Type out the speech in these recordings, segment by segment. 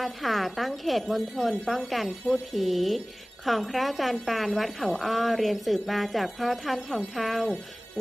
าถาตั้งเขตมณฑลป้องกันพูดผี ของพระอาจารย์ปานวัดเขาอ้อเรียนสืบมาจากพ่อท่านทองเท่า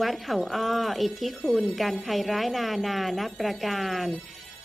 วัดเขาอ้อ อิทธิคุณการภัยร้ายนานานับประการ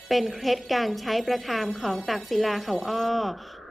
เป็นเคล็ดการใช้ประคามของตักศิลาเขาอ้อ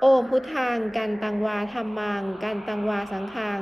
โอมพุทธังกันตังวาธรรมังกันตังวาสังฆัง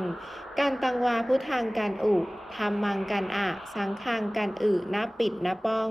กันตังวาพุทธังกันอุธรรมังกันอะ สังฆังกันอึนับปิดนับป้อง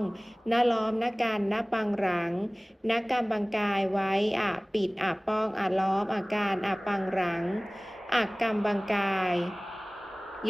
นล้อมนการนปังหลังนักการบังกายไว้อะปิดอะป้องอะล้อมอาการอะปังหลังอากรรมบังกาย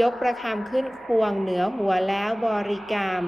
ยกประคำขึ้นควงเหนือหัวแล้วบริกรรม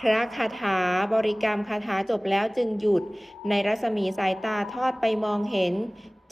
พระคาถาบริกรรมคาถาจบแล้วจึงหยุด ในรัศมีสายตาทอดไปมองเห็น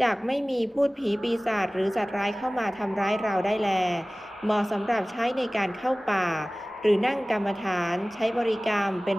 จากไม่มีพูดผีปีศาจหรือสัตว์ร้ายเข้ามาทำร้ายเราได้แล เหมาะสำหรับใช้ในการเข้าป่า หรือนั่งกรรมฐานใช้บริกรรมเป็น